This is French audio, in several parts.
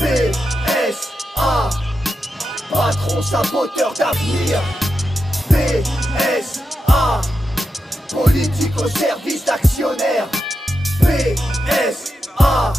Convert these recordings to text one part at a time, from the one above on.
PSA Patron saboteur d'avenir. PSA Politique au service d'actionnaires. PSA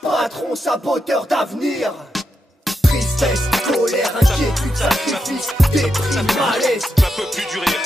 Patron saboteur d'avenir. Tristesse, colère, inquiétude, sacrifice, déprime, malaise. Ça peut plus durer,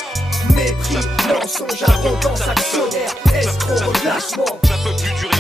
Mépris, mensonge, arrogance, actionnaire, escroc, relâchement, ça peut plus durer,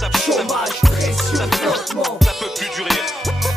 stress, chômage, pression, flottement. ça peut plus durer.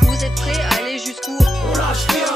Vous êtes prêts à aller jusqu'où? On lâche rien,